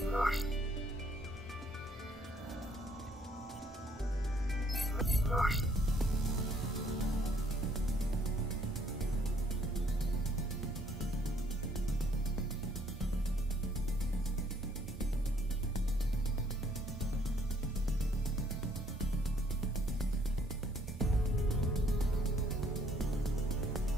Plasma running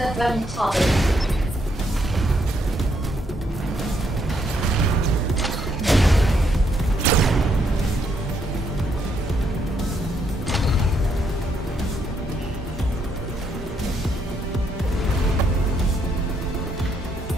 target.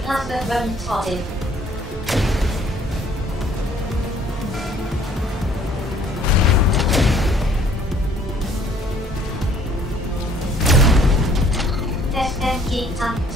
Plasma running target. SMG tank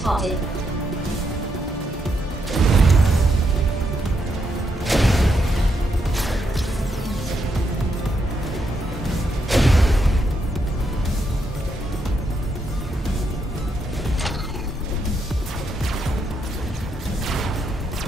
target.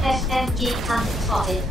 SMG tank spotted.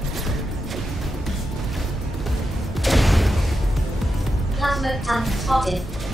Plasma tank spotted.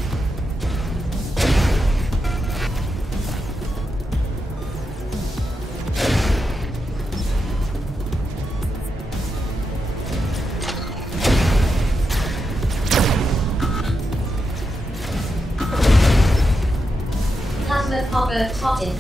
Plasma popper spotted.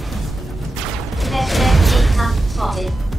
SMG tank spotted.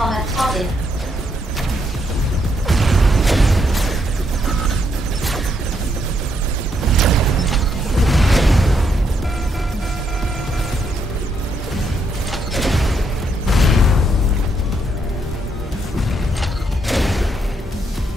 Bomber spotted.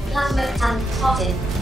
Plasma tank spotted.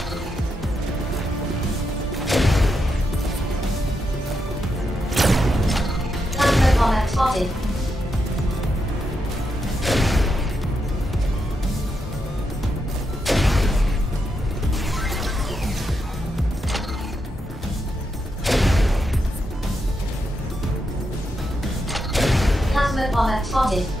Plasma bomber spotted.